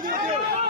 Hey!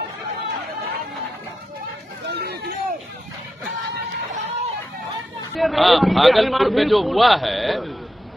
हाँ भागलपुर में जो हुआ है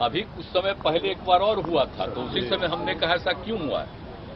अभी कुछ समय पहले एक बार और हुआ था तो उसी समय हमने कहा ऐसा क्यों हुआ है?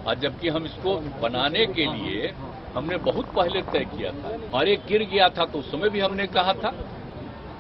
और जबकि हम इसको बनाने के लिए हमने बहुत पहले तय किया था। और एक गिर गया था तो उस समय भी हमने कहा था।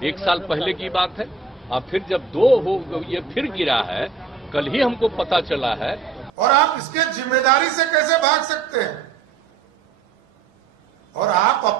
एक साल पहले की बात है। और फिर जब दो हो ये फिर गिरा है। कल ही हमको पता चला है। और आप इसके ज़िम्मेदारी से कैसे भाग सकते हैं?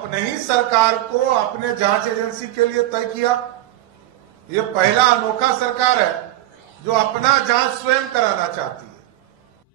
आप अपने ही सरकार को अपने जाँच एजेंसी के लिए तय किया। ये पहला अनोखा सरकार है जो अपना जाँच स्वयं कराना चाहती है।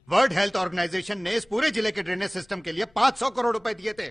वर्ल्ड हेल्थ ऑर्गेनाइजेशन ने इस पूरे ज़िले के ड्रेनेज सिस्टम के लिए 500 करोड़ रुपए दिए थे।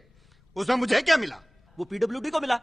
उसमें मुझे क्या मिला? वो पीडब्ल्यूडी को मिला।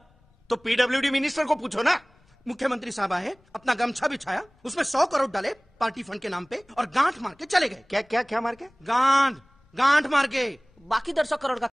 तो पीडब्ल्यूडी मिनिस्टर को पूछो ना। मुख्यमंत्री साहब आए अपना गमछा बिछाया उसमें सौ करोड़ डाले पार्टी फंड के नाम पे और गांठ मार के चले गए। क्या क्या क्या मार के? गांठ गांठ मार के। बाकी दर्शक करोड़ का